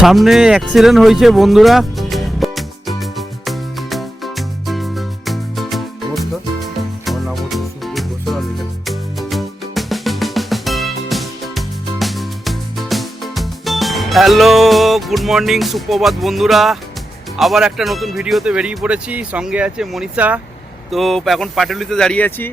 সামনে অ্যাক্সিডেন্ট হয়েছে বন্ধুরা। হ্যালো গুড মর্নিং সুপ্রভাত বন্ধুরা। আবার একটা নতুন ভিডিওতে বেরিয়ে পড়েছি। সঙ্গে আছে মনীষা। তো এখন পাটুলিতে দাঁড়িয়ে আছি।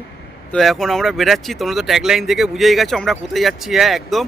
তো এখন আমরা বেরাচ্ছি। তোমরা তো ট্যাগলাইন দেখে বুঝেই গেছো আমরা কোথায় যাচ্ছি হ্যাঁ একদম।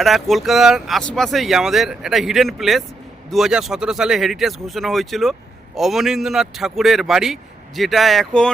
এটা কলকাতার আশপাশেই আমাদের একটা হিডেন প্লেস দু হাজার সতেরো সালে হেরিটেজ ঘোষণা হয়েছিল অবনীন্দ্রনাথ ঠাকুরের বাড়ি, যেটা এখন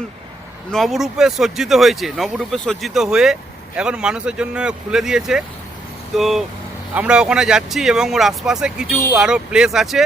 নবরূপে সজ্জিত হয়েছে। নবরূপে সজ্জিত হয়ে এখন মানুষের জন্য খুলে দিয়েছে। তো আমরা ওখানে যাচ্ছি এবং ওর আশপাশে কিছু আরও প্লেস আছে,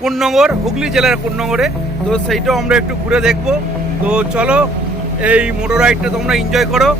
কোন্নগর, হুগলি জেলার কোন্নগরে। তো সেইটাও আমরা একটু ঘুরে দেখব। তো চলো, এই মোটর রাইডটা তোমরা এনজয় করো।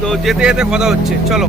তো যেতে যেতে কথা হচ্ছে। চলো।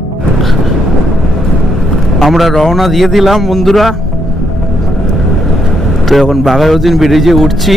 আমরা রওনা দিয়ে দিলাম, বন্ধুরা। তো এখন বাঘাযতীন ব্রিজে উঠছি।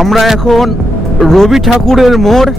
আমরা এখন রবি ঠাকুরের মোড়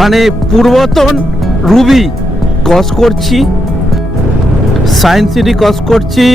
মানে পূর্বতন রুবি ক্রস করছি। সায়েন্স সিটি ক্রস করছি।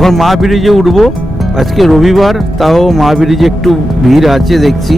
এখন মা ব্রিজে উঠবো আজকে রবিবার তাও মা ব্রিজে একটু ভিড় আছে দেখছি।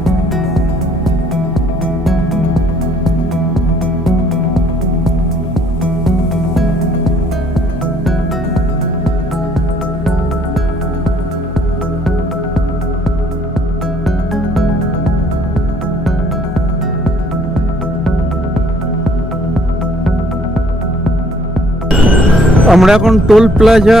আমরা এখন টোল প্লাজা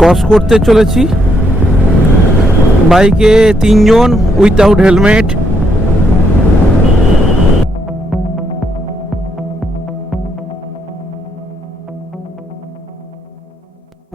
ক্রস করতে চলেছি। বাইকে তিনজন উইথাউট হেলমেট।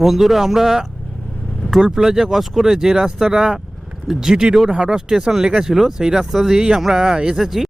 বন্ধুরা, আমরা টোল প্লাজা ক্রস করে যে রাস্তাটা জিটি রোড হাওড়া স্টেশন লেখা ছিল, সেই রাস্তা দিয়েই আমরা এসেছি।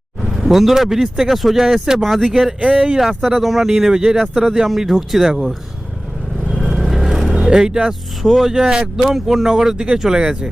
বন্ধুরা ব্রিজ থেকে সোজা এসে বাঁদিকের এই রাস্তাটা তোমরা নিয়ে নেবে। যে রাস্তাটা দিয়ে আমি ঢুকছি, দেখো। এইটা সোজা একদম কোন নগরের দিকে চলে গেছে।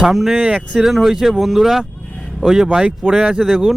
সামনে অ্যাক্সিডেন্ট হয়েছে বন্ধুরা। ওই যে বাইক পড়ে আছে, দেখুন।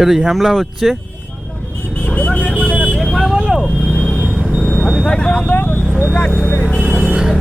একটু ঝামলা হচ্ছে।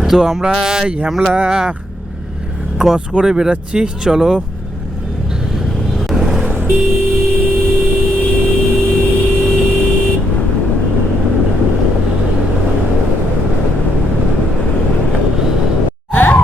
তো আমরা ঝামলা ক্রস করে বেরাচ্ছি চলো।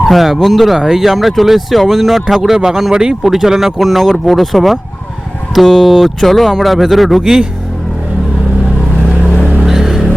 হ্যাঁ বন্ধুরা, এই যে আমরা চলে এসেছি অবনীন্দ্রনাথ ঠাকুরের বাগানবাড়ি, পরিচালনা কোন্নগর পৌরসভা। তো চলো আমরা ভেতরে ঢুকি।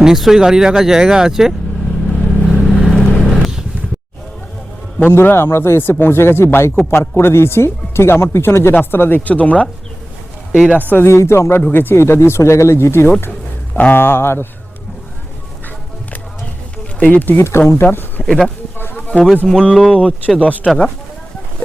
নিশ্চয়ই গাড়ি রাখার জায়গা আছে। বন্ধুরা, আমরা তো এসে পৌঁছে গেছি বাইকও পার্ক করে দিয়েছি। ঠিক আমার পিছনে যে রাস্তাটা দেখছ তোমরা, এই রাস্তা দিয়েই তো আমরা ঢুকেছি এটা দিয়ে সোজা গেলে জিটি রোড। আর এই যে টিকিট কাউন্টার এটা প্রবেশ মূল্য হচ্ছে দশ টাকা।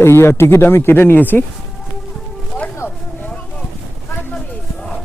এই টিকিট আমি কেটে নিয়েছি।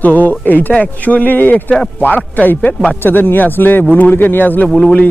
তো এইটা অ্যাকচুয়ালি একটা পার্ক টাইপের বাচ্চাদের নিয়ে আসলে, বুলবুলিকে নিয়ে আসলে বুলবুলি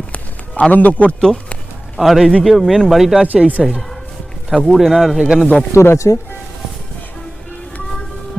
আনন্দ করতো। আর এইদিকে মেন বাড়িটা আছে এই সাইডে ঠাকুর, এনার এখানে দপ্তর আছে।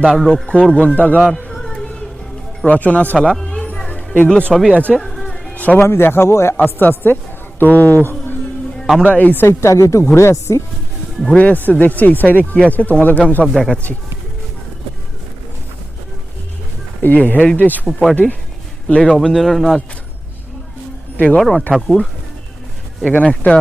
দ্বাররক্ষর, গ্রন্থাগার, রচনাশালা, এগুলো সবই আছে। সব আমি দেখাবো আস্তে আস্তে। তো আমরা এই সাইডটা আগে একটু ঘুরে আসছি। ঘুরে এসে দেখছি এই সাইডে কি আছে, তোমাদেরকে আমি সব দেখাচ্ছি। এই যে হেরিটেজ প্রপার্টি লে রবীন্দ্রনাথ টেগর আমার ঠাকুর। এখানে একটা,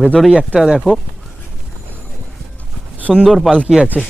ভেতরেই একটা দেখো, সুন্দর পালকি আছে।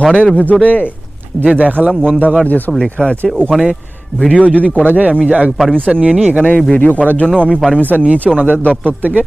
ঘরের ভেতরে যে দেখালাম, গ্রন্থাগার যেসব লেখা আছে, ওখানে ভিডিও যদি করা যায়, আমি পারমিশন নিয়ে নিই। এখানে ভিডিও করার জন্য আমি পারমিশন নিয়েছি ওনাদের দপ্তর থেকে।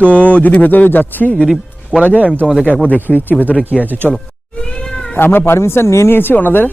তো যদি ভেতরে যাচ্ছি, যদি করা যায়, আমি তোমাদেরকে একবার দেখিয়ে দিচ্ছি ভেতরে কি আছে। চলো। আমরা পারমিশন নিয়ে নিয়েছি ওনাদের।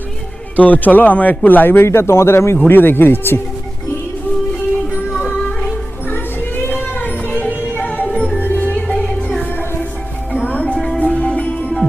তো চলো আমার একটু লাইব্রেরিটা তোমাদের আমি ঘুরিয়ে দেখিয়ে দিচ্ছি।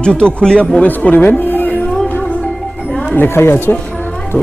জুতো খুলিয়া প্রবেশ করিবেন, লেখাই আছে, তো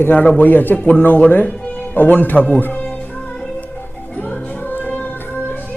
এখানে একটা বই আছে কন্যাগড়ে অবন ঠাকুর।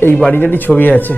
এই বাড়িটারই ছবি আছে।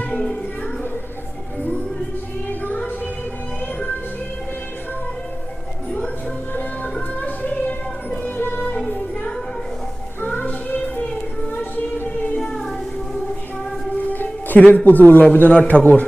ক্ষীরের পুতুল রবীন্দ্রনাথ ঠাকুর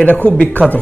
এটা খুব বিখ্যাত।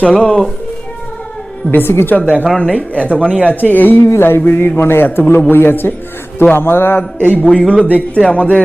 চলো, বেশি কিছু আর দেখানোর নেই, এতখানি আছে। এই লাইব্রেরির মানে এতগুলো বই আছে। তো আমরা এই বইগুলো দেখতে আমাদের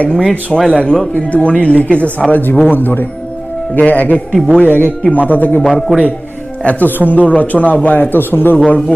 এক মিনিট সময় লাগল, কিন্তু উনি লিখেছে সারা জীবন ধরে। এক একটি বই এক একটি মাথা থেকে বার করে এত সুন্দর রচনা বা এত সুন্দর গল্প।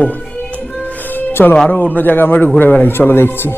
চলো আরও অন্য জায়গায় আমরা একটু ঘুরে বেড়াই, চলো দেখছি।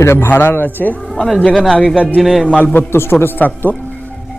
এটা ভাড়ার আছে মানে যেখানে আগেকার দিনে মালপত্র স্টোরেজ থাকতো।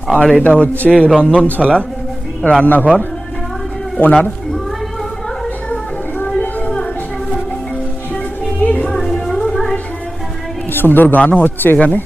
আর এটা হচ্ছে রন্ধনশালা, রান্নাঘর, ওনার। সুন্দর গানও হচ্ছে এখানে।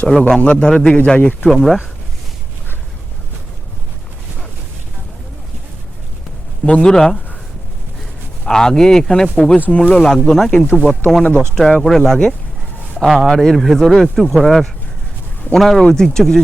চলো গঙ্গার ধারের দিকে যাই একটু আমরা। বন্ধুরা, আগে এখানে প্রবেশ মূল্য লাগতো না, কিন্তু বর্তমানে দশ টাকা করে লাগে। আর এর ভেতরেও একটু ঘোরার ওনার ঐতিহ্য কিছু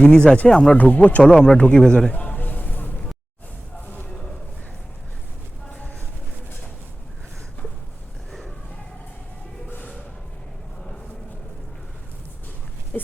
জিনিস আছে আমরা ঢুকবো চলো আমরা ঢুকি ভেতরে।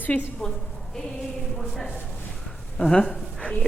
সুইচ হ্যাঁ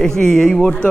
এই কি এই বোর্ড তো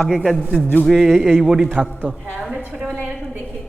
আগেকার যুগে এই এই বোর্ডই থাকতো। হ্যাঁ ছোটবেলায় এরকম দেখেছি।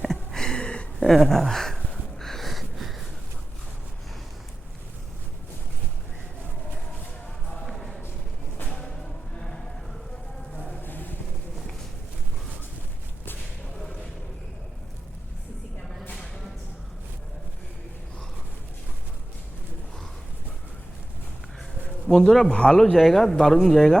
বন্ধুরা, ভালো জায়গা, দারুণ জায়গা।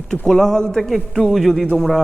একটু কোলাহল থেকে একটু যদি তোমরা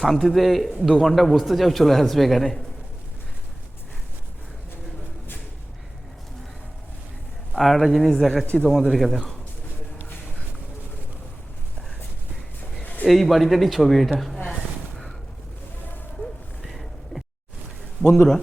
শান্তিতে দু ঘণ্টা বসতে চাও, চলে আসবে এখানে। আর একটা জিনিস দেখাচ্ছি তোমাদেরকে, দেখো। এই বাড়িটারই ছবি এটা। বন্ধুরা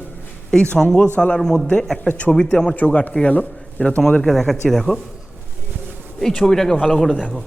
এই সংঘশালার মধ্যে একটা ছবিতে আমার চোখ আটকে গেল, যেটা তোমাদেরকে দেখাচ্ছি, দেখো। এই ছবিটাকে ভালো করে দেখো।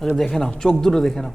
আগে দেখে নাও, চোখ দুটো দেখে নাও।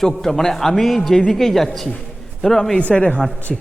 চোখটা মানে আমি যেই দিকেই যাচ্ছি, ধরো আমি এই সাইডে হাঁটছি,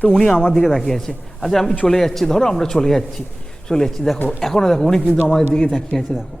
তো উনি আমার দিকে তাকিয়ে আছে। আচ্ছা আমি চলে যাচ্ছি, ধরো আমরা চলে যাচ্ছি চলে যাচ্ছি। দেখো এখনও দেখো, উনি কিন্তু আমাদের দিকে তাকিয়ে আছে, দেখো,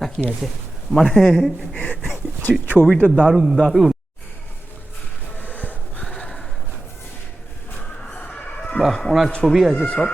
তাকিয়ে আছে। মানে ছবিটা দারুণ দারুণ। ওনার ছবি আছে সব।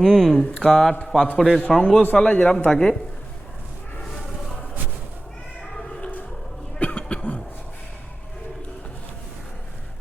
হুম, কাঠ, পাথরের সংগ্রহশালায় যেরকম থাকে।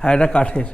হ্যাঁ এটা কাঠের।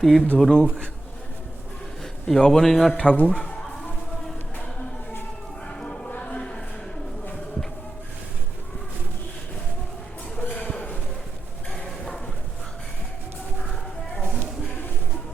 তীর ধনুক, এই অবনীন্দ্রনাথ ঠাকুর।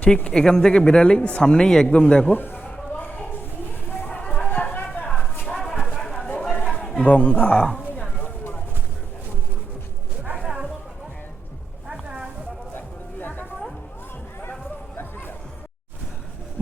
ঠিক এখান থেকে বেরালেই সামনেই একদম দেখো। গঙ্গা।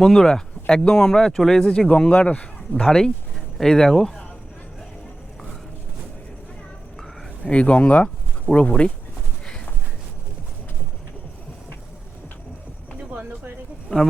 বন্ধুরা, একদম আমরা চলে এসেছি গঙ্গার ধারেই। এই দেখো, এই গঙ্গা পুরোপুরি।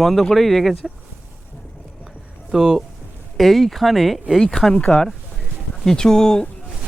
বন্ধ করেই রেখেছে। তো এইখানে, এইখানকার কিছু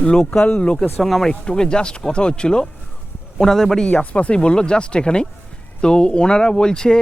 লোকাল লোকের সঙ্গে আমার একটু আগে জাস্ট কথা হচ্ছিল। ওনাদের বাড়ি আশপাশেই বলল জাস্ট এখানেই। তো ওনারা বলছে,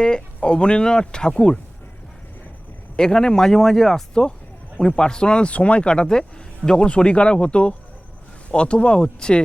অবনীন্দ্রনাথ ঠাকুর এখানে মাঝে মাঝে আসতো। উনি পার্সোনাল সময় কাটাতে, যখন শরীর খারাপ হতো, অথবা হচ্ছে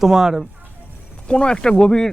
তোমার কোনো একটা গভীর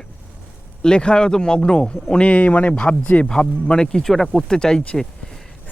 লেখায় হয়তো মগ্ন। উনি মানে ভাবছে, ভাব মানে কিছু একটা করতে চাইছে।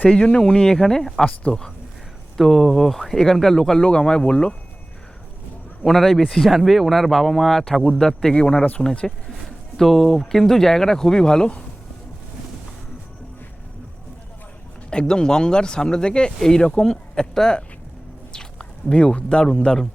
সেই জন্য উনি এখানে আসতো। তো এখানকার লোকাল লোক আমায় বলল, ওনারাই বেশি জানবে, ওনার বাবা মা ঠাকুরদার থেকে ওনারা শুনেছে। তো কিন্তু জায়গাটা খুবই ভালো। একদম গঙ্গার সামনে থেকে এই রকম একটা ভিউ দারুণ দারুণ।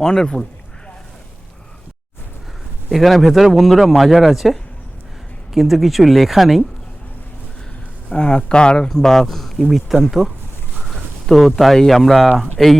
ওয়ান্ডারফুল এখানে ভেতরে বন্ধুরা মাজার আছে, কিন্তু কিছু লেখা নেই কার বা কি বৃত্তান্ত। তো তাই আমরা এই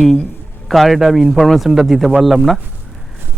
কার এটা আমি ইনফরমেশনটা দিতে পারলাম না।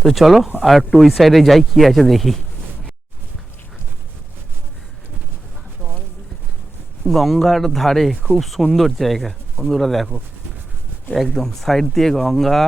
তো চলো, আর একটু ওই সাইডে যাই, কি আছে দেখি। গঙ্গার ধারে, খুব সুন্দর জায়গা। বন্ধুরা দেখো, একদম সাইড দিয়ে গঙ্গা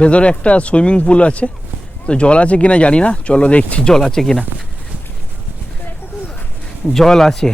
ভেতরে একটা সুইমিং পুল আছে। তো জল আছে কিনা জানি না। চলো দেখছি জল আছে কিনা। জল আছে,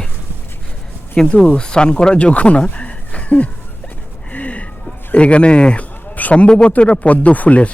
কিন্তু স্নান করার যোগ্য না। এখানে সম্ভবত এটা পদ্ম ফুলের।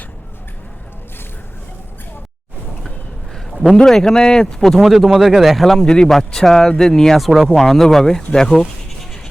বন্ধুরা, এখানে প্রথমত তোমাদেরকে দেখালাম যদি বাচ্চাদের নিয়ে আসো, ওরা খুব আনন্দ পাবে। দেখো,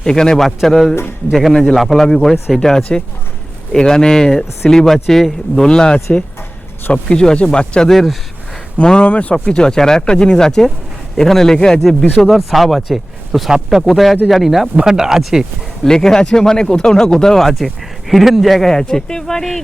এখানে বাচ্চারা যেখানে যে লাফালাফি করে সেটা আছে। এখানে স্লিপ আছে দোলনা আছে সব কিছু আছে। বাচ্চাদের মনোরমের সব কিছু আছে। আর একটা জিনিস আছে এখানে লেখা আছে বিষধর সাপ আছে। তো সাপটা কোথায় আছে জানি না বাট আছে। লেখা আছে মানে কোথাও না কোথাও আছে। হিডেন জায়গায় আছে।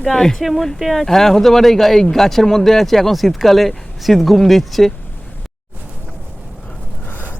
গাছের মধ্যে হ্যাঁ হতে পারে এই গাছের মধ্যে আছে। এখন শীতকালে শীত ঘুম দিচ্ছে।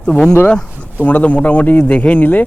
তো বন্ধুরা তোমরা তো মোটামুটি দেখেই নিলে।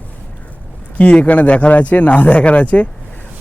কি এখানে দেখার আছে না দেখার আছে।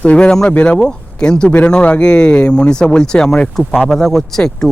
তো এবার আমরা বেরাবো। কিন্তু বেরোনোর আগে মনীষা বলছে আমার একটু পা ব্যথা করছে একটু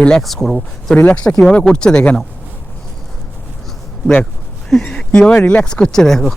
রিল্যাক্স করব। তো রিল্যাক্সটা কীভাবে করছে দেখে নাও। দেখো কীভাবে রিল্যাক্স করছে দেখো।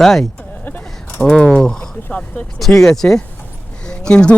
তাই? ও ঠিক আছে। কিন্তু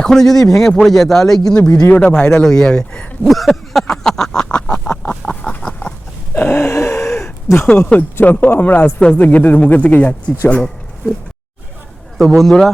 এখনও যদি ভেঙে পড়ে যায় তাহলে কিন্তু ভিডিওটা ভাইরাল হয়ে যাবে। তো চলো আমরা আস্তে আস্তে গেটের মুখে থেকে যাচ্ছি, চলো। তো বন্ধুরা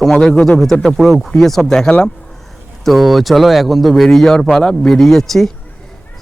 তোমাদেরকে তো ভেতরটা পুরো ঘুরিয়ে সব দেখালাম। তো চলো, এখন তো বেরিয়ে যাওয়ার পালা, বেরিয়ে যাচ্ছি।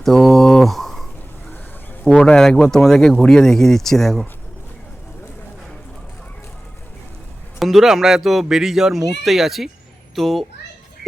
তো পুরোটা একবার তোমাদেরকে ঘুরিয়ে দেখিয়ে দিচ্ছি, দেখো। বন্ধুরা, আমরা এত বেরিয়ে যাওয়ার মুহূর্তেই আছি। তো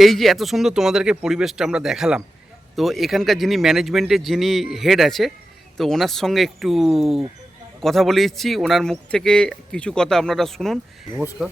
এই যে এত সুন্দর তোমাদেরকে পরিবেশটা আমরা দেখালাম। তো এখানকার যিনি ম্যানেজমেন্টের যিনি হেড আছে তো ওনার সঙ্গে একটু কথা বলে দিচ্ছি। ওনার মুখ থেকে কিছু কথা আপনারা শুনুন। নমস্কার,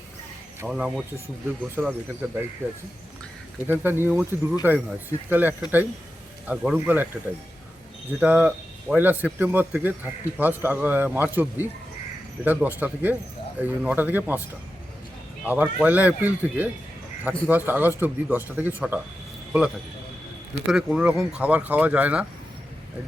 আমার নাম হচ্ছে সুখদেব ঘোষাল, আমি এখানকার দায়িত্বে আছি। এখানকার নিয়ম হচ্ছে দুটো টাইম হয়, শীতকালে একটা টাইম আর গরমকালে একটা টাইম যেটা পয়লা সেপ্টেম্বর থেকে থার্টি ফার্স্ট মার্চ অবধি, এটা দশটা থেকে, এই নটা থেকে পাঁচটা। আবার পয়লা এপ্রিল থেকে থার্টি ফার্স্ট আগস্ট অবধি দশটা থেকে ছটা খোলা থাকে। ভিতরে কোনো রকম খাবার খাওয়া যায় না।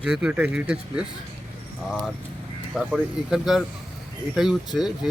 যেহেতু এটা হেরিটেজ প্লেস আর তারপরে এখানকার এটাই হচ্ছে যে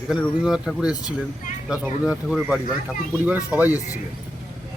যেখানে রবীন্দ্রনাথ ঠাকুর এসেছিলেন প্লাস রবীন্দ্রনাথ ঠাকুরের বাড়ি মানে ঠাকুর পরিবারের সবাই এসেছিলেন।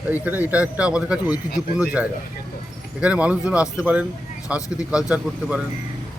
তাই এখানে এটা একটা আমাদের কাছে ঐতিহ্যপূর্ণ জায়গা। এখানে মানুষজন আসতে পারেন, সাংস্কৃতিক কালচার করতে পারেন,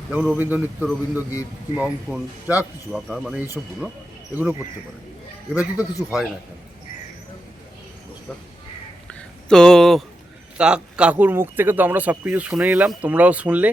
যেমন রবীন্দ্র নৃত্য, রবীন্দ্র গীত, কিংবা অঙ্কন, যা কিছু আপনার মানে এইসবগুলো, এগুলো করতে পারেন। এ ব্যতীত কিছু হয় না নমস্কার। তো কাকুর মুখ থেকে তো আমরা সব কিছু শুনে নিলাম, তোমরাও শুনলে।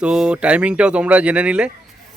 তো টাইমিংটাও তোমরা জেনে নিলে।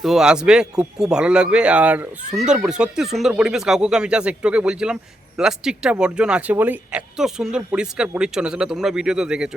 তো আসবে, খুব খুব ভালো লাগবে। আর সুন্দর সত্যি সুন্দর পরিবেশ কাকুকে আমি জাস্ট একটুকে বলছিলাম, প্লাস্টিকটা বর্জন আছে বলেই এত সুন্দর পরিষ্কার পরিচ্ছন্ন, সেটা তোমরা ভিডিওতে দেখেছ।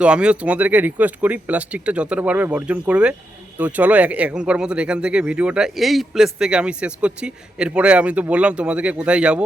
তো আমিও তোমাদেরকে রিকোয়েস্ট করি, প্লাস্টিকটা যতটা পারবে বর্জন করবে। তো চলো এখনকার মতন এখান থেকে ভিডিওটা এই প্লেস থেকে আমি শেষ করছি। এরপরে আমি তো বললাম তোমাদেরকে কোথায় যাব,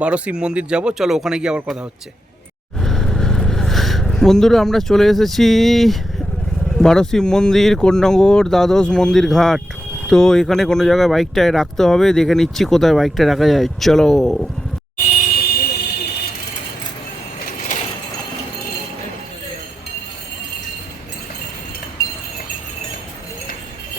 বারো মন্দির যাব। চলো, ওখানে গিয়ে আবার কথা হচ্ছে। বন্ধুরা, আমরা চলে এসেছি বারো শিব মন্দির, কোন্নগর দ্বাদশ মন্দির ঘাট। তো এখানে কোনো জায়গায় বাইকটায় রাখতে হবে, দেখে নিচ্ছি কোথায় বাইকটা রাখা যায়। চলো।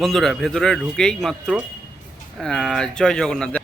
বন্ধুরা, ভেতরে ঢুকেই মাত্র জয় জগন্নাথ।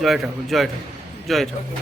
জয় ঠাকুর জয় ঠাকুর জয় ঠাকুর।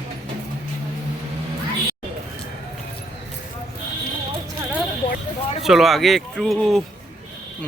চলো আগে একটু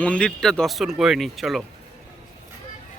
মন্দিরটা দর্শন করে নিই, চলো।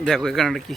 দেখো এখানে কি।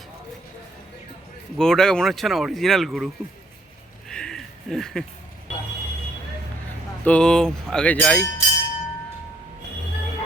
গরুটাকে মনে হচ্ছে না অরিজিনাল গরু। তো আগে যাই।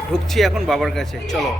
ঢুকছি এখন বাবার কাছে, চলো।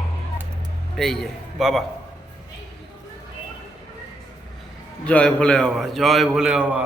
এই যে, বাবা। জয় ভোলে বাবা, জয় ভোলে বাবা।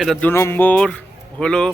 এটা দু নম্বর হলো,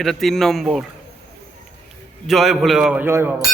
এটা তিন নম্বর। জয় ভোলে বাবা, জয় বাবা।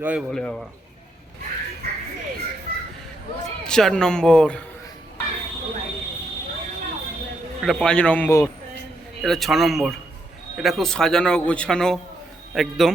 জয় ভোলে বাবা। চার নম্বর। এটা পাঁচ নম্বর, এটা ছ নম্বর। এটা খুব সাজানো, গোছানো, একদম।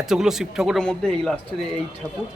এতগুলো শিব ঠাকুরের মধ্যে এই লাস্টের এই ঠাকুর।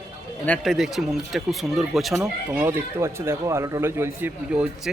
এনারটাই দেখছি, মন্দিরটা খুব সুন্দর গোছানো। তোমরাও দেখতে পাচ্ছ, দেখো আলো টলো জ্বলছে, পুজো হচ্ছে।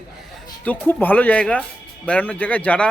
তো খুব ভালো জায়গা, বেড়ানোর জায়গায় যারা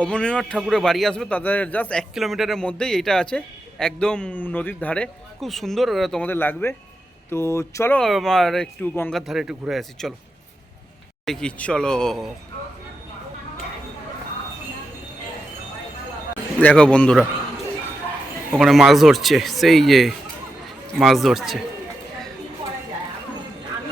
অমরনাথ ঠাকুরের বাড়ি আসবে, তাদের জাস্ট এক কিলোমিটারের মধ্যেই এইটা আছে। একদম নদীর ধারে। খুব সুন্দর তোমাদের লাগবে। তো চলো, আমার একটু গঙ্গার ধারে একটু ঘুরে আসি, চলো। দেখি, চলো। দেখো বন্ধুরা, ওখানে মাছ ধরছে, সেই যে মাছ ধরছে।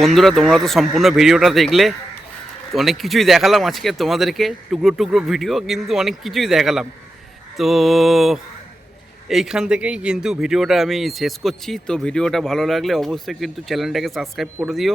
বন্ধুরা, তোমরা তো সম্পূর্ণ ভিডিওটা দেখলে। তো অনেক কিছুই দেখালাম আজকে তোমাদেরকে, টুকরো টুকরো ভিডিও, কিন্তু অনেক কিছুই দেখালাম। তো এইখান থেকেই কিন্তু ভিডিওটা আমি শেষ করছি। তো ভিডিওটা ভালো লাগলে অবশ্যই কিন্তু চ্যানেলটাকে সাবস্ক্রাইব করে দিও,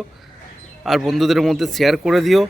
আর বন্ধুদের মধ্যে শেয়ার করে দিও।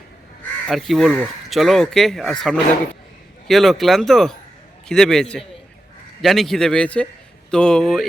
আর কি বলব? চলো, ওকে, আর সামনে দেখো। কী হলো, ক্লান্ত? খিদে পেয়েছে? জানি খিদে পেয়েছে। তো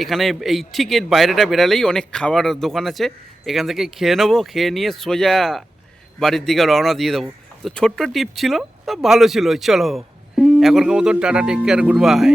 এখানে এই ঠিক এর বাইরেটা বেরালেই অনেক খাবার দোকান আছে। এখান থেকে খেয়ে নেব, খেয়ে নিয়ে সোজা বাড়ির দিকে রওনা দিয়ে দেবো। তো ছোট্ট টিপ ছিল, তো ভালো ছিল, চলো। এখনকার মতন tata take care good bye